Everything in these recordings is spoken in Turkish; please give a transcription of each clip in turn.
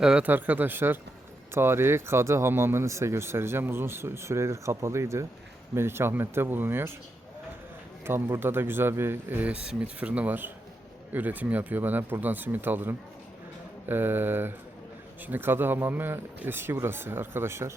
Evet arkadaşlar, tarihi Kadı Hamamı'nı size göstereceğim. Uzun sü- süredir kapalıydı. Melikahmet'te bulunuyor. Tam burada da güzel bir e, simit fırını var. Üretim yapıyor. Ben hep buradan simit alırım. Ee, şimdi Kadı Hamamı eski burası arkadaşlar.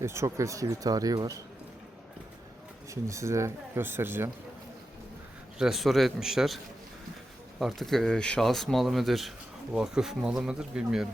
E, çok eski bir tarihi var. Şimdi size göstereceğim. Restore etmişler. Artık e, şahıs malı mıdır, vakıf malı mıdır bilmiyorum.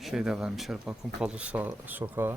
Şey de vermişler bakın Palu so- Sokağı,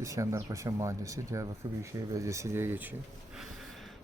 İskenderpaşa Mahallesi, Diyarbakır Büyükşehir Belediyesi diye geçiyor.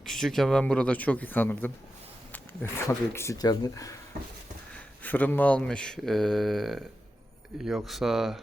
Küçükken ben burada çok yıkanırdım. E, Tabii küçükken de. Fırın mı almış e, yoksa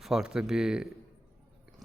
farklı bir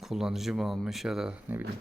kullanıcı mı almış ya da ne bileyim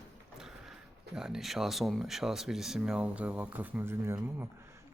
yani şahıs olma, şahıs birisi mi aldı, vakıf mı bilmiyorum ama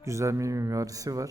güzel bir mimarisi var.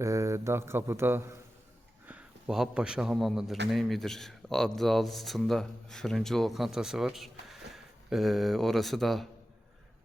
Ee, Dağ kapıda Vahap Paşa Hamamı'dır, ney midir? Adı altında fırıncı lokantası var. Ee, orası da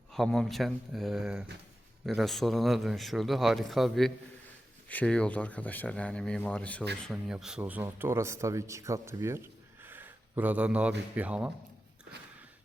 hamamken e, restorana dönüştürüldü. Harika bir şey oldu arkadaşlar. Yani mimarisi olsun, yapısı olsun. Orası tabii iki katlı bir yer. Buradan daha büyük bir hamam.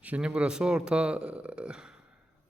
Şimdi burası orta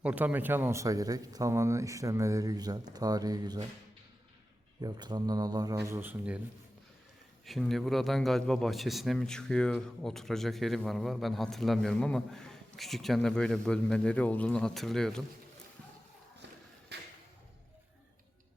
orta mekan olsa gerek. Tamamen işlemeleri güzel, tarihi güzel. Yaptırandan Allah razı olsun diyelim. Şimdi buradan galiba bahçesine mi çıkıyor, oturacak yeri var var. Ben hatırlamıyorum ama küçükken de böyle bölmeleri olduğunu hatırlıyordum.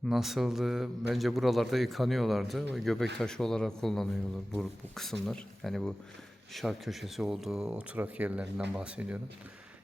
Nasıldı? Bence buralarda yıkanıyorlardı. Göbek taşı olarak kullanıyorlar bu, bu kısımlar. Yani bu şark köşesi olduğu oturak yerlerinden bahsediyorum.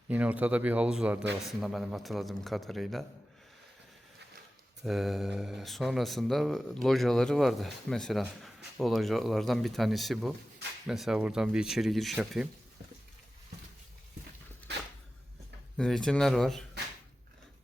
Yine ortada bir havuz vardı aslında benim hatırladığım kadarıyla. Ee, sonrasında locaları vardı. Mesela o localardan bir tanesi bu. Mesela buradan bir içeri giriş yapayım. Zeytinler var.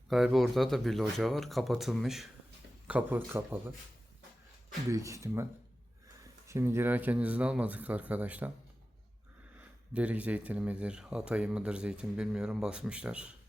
Galiba orada da bir loca var. Kapatılmış. Kapı kapalı. Büyük ihtimal. Şimdi girerken izin almadık arkadaşlar. Derik zeytini midir, Hatay mıdır zeytin bilmiyorum basmışlar.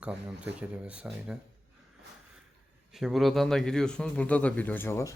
Kamyon tekeli vesaire. Şimdi buradan da giriyorsunuz. Burada da bir loca var.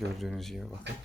Gördüğünüz gibi bakın.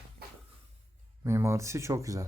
Mimarisi çok güzel.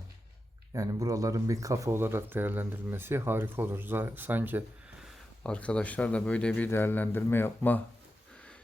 Yani buraların bir kafe olarak değerlendirilmesi harika olur. Sanki arkadaşlar da böyle bir değerlendirme yapma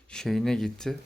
şeyine gitti.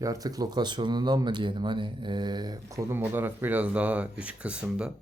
Ya artık lokasyonundan mı diyelim hani e, konum olarak biraz daha iç kısımda.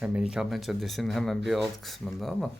Yani Melikahmet Caddesi'nin hemen bir alt kısmında ama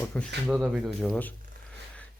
bakın şunda da bir loca var.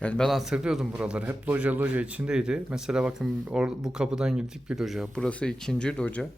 Yani ben hatırlıyordum buraları. Hep loca loca içindeydi. Mesela bakın or- bu kapıdan girdik bir loca. Burası ikinci loca.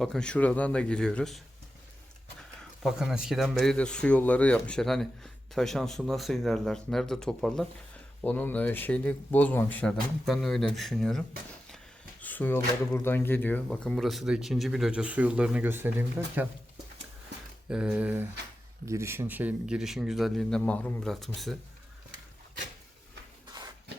Bakın şuradan da giriyoruz. Bakın eskiden beri de su yolları yapmışlar. Hani taşan su nasıl ilerler, nerede toparlar? Onun e, şeyini bozmamışlar demek. Ben öyle düşünüyorum. Su yolları buradan geliyor. Bakın burası da ikinci bir loca. Su yollarını göstereyim derken e, girişin şey girişin güzelliğinden mahrum bıraktım sizi.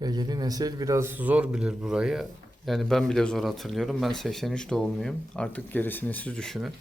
Ya yeni nesil biraz zor bilir burayı. Yani ben bile zor hatırlıyorum. Ben 83 doğumluyum. Artık gerisini siz düşünün.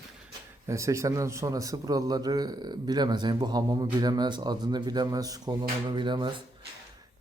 Yani 80'den sonrası buraları bilemez. Yani bu hamamı bilemez, adını bilemez, konumunu bilemez.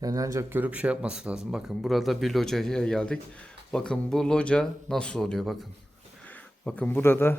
Yani ancak görüp şey yapması lazım. Bakın burada bir locaya geldik. Bakın bu loca nasıl oluyor bakın. Bakın burada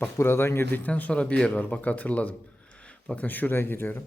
bak buradan girdikten sonra bir yer var. Bak hatırladım. Bakın şuraya gidiyorum.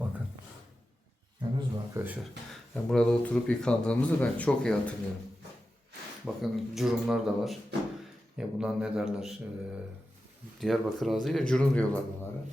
Bakın. Gördünüz mü arkadaşlar? Yani burada oturup yıkandığımızı ben çok iyi hatırlıyorum. Bakın curumlar da var. Ya bunlar ne derler? Ee, Diyarbakır ağzıyla curum diyorlar bunlara.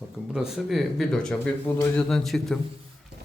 Bakın burası bir, bir loca. Bir, bu locadan çıktım.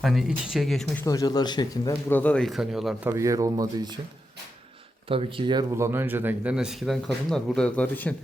Hani iç içe geçmiş localar şeklinde. Burada da yıkanıyorlar tabii yer olmadığı için. Tabii ki yer bulan önceden giden eskiden kadınlar buralar için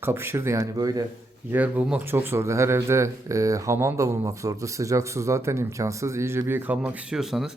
kapışırdı yani böyle yer bulmak çok zordu. Her evde e, hamam da bulmak zordu. Sıcak su zaten imkansız. İyice bir yıkanmak istiyorsanız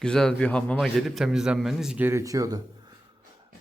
güzel bir hamama gelip temizlenmeniz gerekiyordu.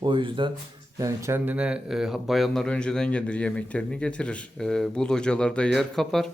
O yüzden yani kendine e, bayanlar önceden gelir yemeklerini getirir. E, bu localarda yer kapar,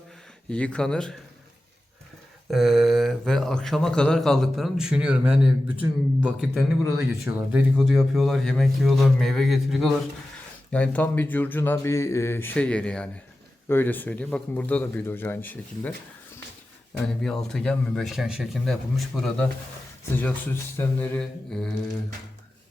yıkanır. Ee, ve akşama kadar kaldıklarını düşünüyorum. Yani bütün vakitlerini burada geçiyorlar. Dedikodu yapıyorlar, yemek yiyorlar, meyve getiriyorlar. Yani tam bir curcuna bir e, şey yeri yani. Öyle söyleyeyim. Bakın burada da bir loca aynı şekilde. Yani bir altıgen mi beşgen şeklinde yapılmış. Burada sıcak su sistemleri, e,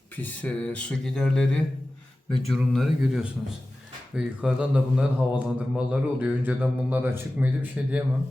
pis e, su giderleri ve curumları görüyorsunuz. Ve yukarıdan da bunların havalandırmaları oluyor. Önceden bunlar açık mıydı bir şey diyemem.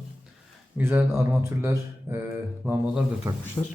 Güzel armatürler, e, lambalar da takmışlar.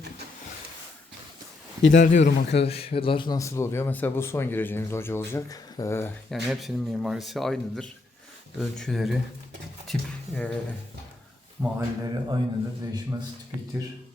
İlerliyorum arkadaşlar nasıl oluyor? Mesela bu son gireceğimiz loca olacak. E, yani hepsinin mimarisi aynıdır. Ölçüleri, tip, e, mahalleleri aynıdır, değişmez, tipiktir.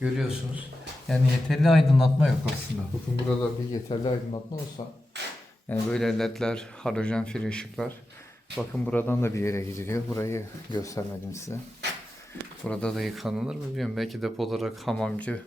Görüyorsunuz. Yani yeterli aydınlatma yok aslında. Bakın burada bir yeterli aydınlatma olsa yani böyle ledler, halojen free ışıklar. Bakın buradan da bir yere gidiliyor. Burayı göstermedim size. Burada da yıkanılır mı bilmiyorum. Belki depo olarak hamamcı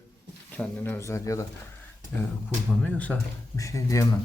kendine özel ya da e, kullanıyorsa bir şey diyemem.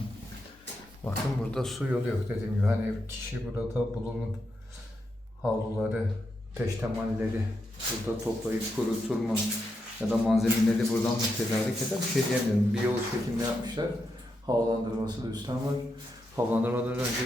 Bakın burada su yolu yok dediğim gibi. Hani kişi burada bulunup havluları, peştemalleri burada toplayıp kurutur mu? Ya da malzemeleri buradan mı tedarik eder bir şey diyemiyorum. Bir yol şeklinde yapmışlar. Havalandırması da üstten var. Havalandırmadan önce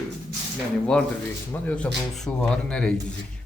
yani vardır bir ihtimal. Yoksa bu su varı nereye gidecek?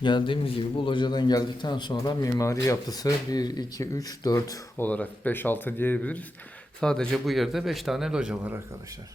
Geldiğimiz gibi bu locadan geldikten sonra mimari yapısı 1, 2, 3, 4 olarak 5, 6 diyebiliriz. Sadece bu yerde 5 tane loca var arkadaşlar.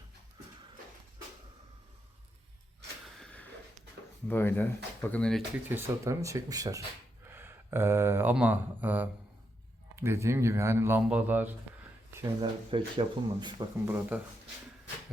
Böyle. Bakın elektrik tesisatlarını çekmişler. Ee, ama e, dediğim gibi hani lambalar şeyler pek yapılmamış. Bakın burada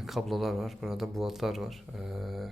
kablolar var. Burada bulatlar var. Ee,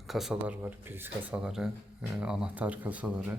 kasalar var. Priz kasaları, e, anahtar kasaları.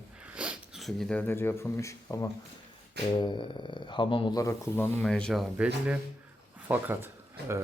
Su giderleri yapılmış ama e, hamam olarak kullanılmayacağı belli. Fakat e,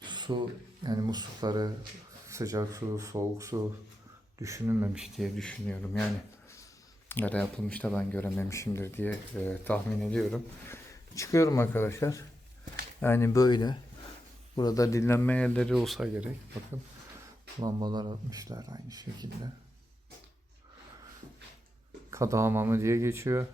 su yani muslukları sıcak su, soğuk su düşünülmemiş diye düşünüyorum. Yani nerede yapılmış da ben görememişimdir diye e, tahmin ediyorum. Çıkıyorum arkadaşlar. Yani böyle. Burada dinlenme yerleri olsa gerek. Bakın lambalar atmışlar aynı şekilde. Kada hamamı diye geçiyor.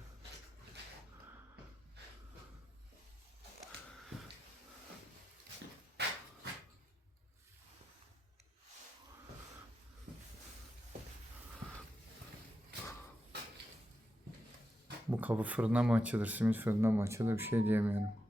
Bu kapı fırına mı açılır, simit fırına mı açılır bir şey diyemiyorum.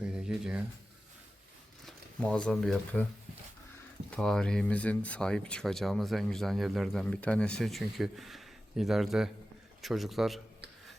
Böyle geliyor. Muazzam bir yapı. Tarihimizin sahip çıkacağımız en güzel yerlerden bir tanesi. Çünkü ileride çocuklar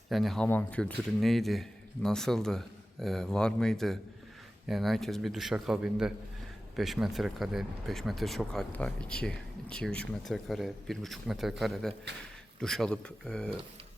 yani hamam kültürü neydi, nasıldı, e, var mıydı? Yani herkes bir duşakabinde 5 metrekare, 5 metre çok hatta 2, 2-3 metrekare, 1,5 metrekarede duş alıp e,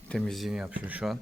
temizliğini yapıyor şu an.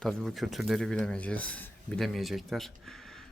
Tabii bu kültürleri bilemeyeceğiz, bilemeyecekler.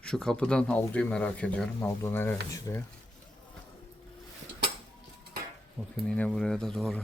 Şu kapıdan avluyu merak ediyorum. Avlu nereye açılıyor? Bakın yine buraya da doğru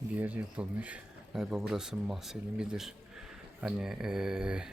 bir yer yapılmış. Galiba burası mahzenimidir. Hani eee,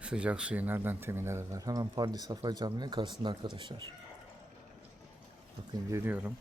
sıcak suyu nereden temin ederler? Hemen Pardi Safa Camii'nin karşısında arkadaşlar. Bakın geliyorum.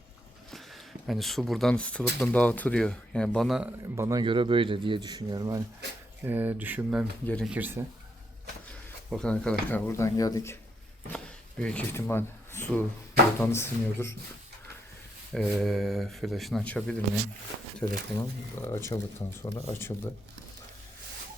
Yani su buradan ısıtılıp dağıtılıyor. Yani bana bana göre böyle diye düşünüyorum. Hani eee, düşünmem gerekirse. Bakın arkadaşlar buradan geldik. Büyük ihtimal su buradan ısınıyordur. Ee, flaşını açabilir miyim? Telefonum açıldıktan sonra açıldı.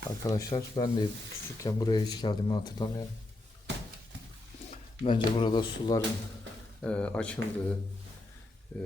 Arkadaşlar ben de küçükken buraya hiç geldiğimi hatırlamıyorum. Bence burada suların e, açıldığı, e,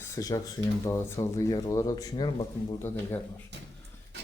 sıcak suyun dağıtıldığı yer olarak düşünüyorum. Bakın burada da yer var.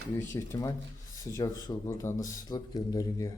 Büyük ihtimal sıcak su buradan ısıtılıp gönderiliyor.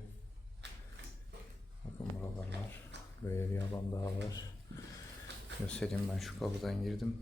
Bakın buralar var. Böyle bir alan daha var. Göstereyim ben şu kapıdan girdim.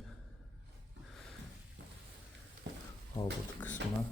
Avlutu kısmına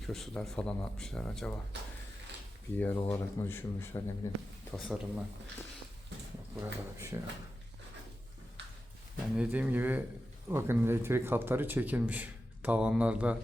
kürsüler falan atmışlar acaba. Bir yer olarak mı düşünmüşler ne bileyim tasarımla. Yok burada bir şey yok. Yani dediğim gibi bakın elektrik hatları çekilmiş. Tavanlarda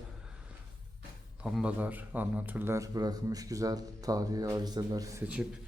lambalar, armatürler bırakılmış güzel tarihi avizeler seçip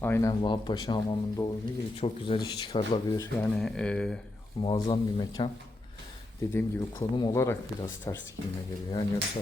aynen Vahap Paşa Hamamı'nda olduğu gibi çok güzel iş çıkarılabilir. Yani e, muazzam bir mekan. Dediğim gibi konum olarak biraz ters gibime geliyor. Yani yoksa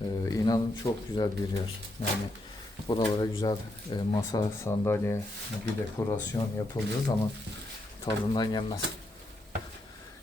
e, inanın çok güzel bir yer. Yani buralara güzel e, masa, sandalye, bir dekorasyon yapılıyor ama tadından yenmez.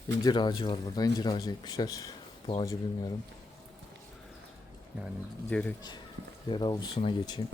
İncir ağacı var burada. İncir ağacı ekmişler. Bu ağacı bilmiyorum. Yani direkt yer avlusuna geçeyim.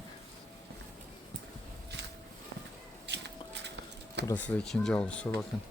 Burası da ikinci avlusu. Bakın.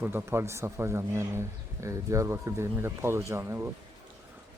Burada Pali Safa Camii yani e, Diyarbakır deyimiyle Palo Camii bu.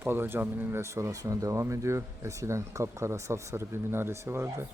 Palo Camii'nin restorasyonu devam ediyor. Eskiden kapkara sapsarı bir minaresi vardı.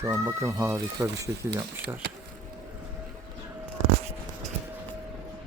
Şu an bakın harika bir şekil yapmışlar.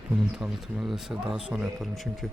Bunun tanıtımını da size daha sonra yaparım çünkü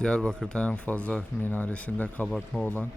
Diyarbakır'da en fazla minaresinde kabartma olan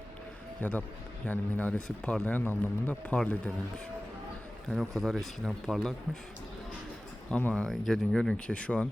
ya da yani minaresi parlayan anlamında parle denilmiş. Yani o kadar eskiden parlakmış. Ama gelin görün ki şu an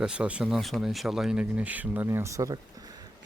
restorasyondan sonra inşallah yine güneş ışınlarını yansıtarak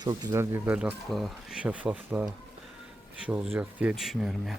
çok güzel bir berraklığa, şeffaflığa şey olacak diye düşünüyorum yani.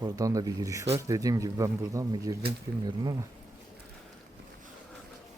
Oradan da bir giriş var. Dediğim gibi ben buradan mı girdim bilmiyorum ama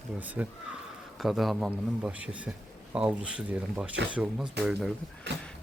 burası Kadı Hamamı'nın bahçesi. Avlusu diyelim. Bahçesi olmaz bu evlerde.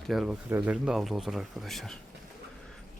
Diyarbakır evlerinde avlu olur arkadaşlar.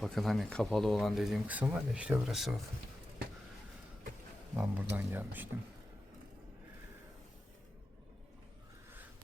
Bakın hani kapalı olan dediğim kısım var ya işte burası bakın. Ben buradan gelmiştim.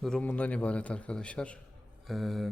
Durum bundan ibaret arkadaşlar. Ee,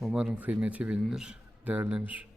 umarım kıymeti bilinir, değerlenir.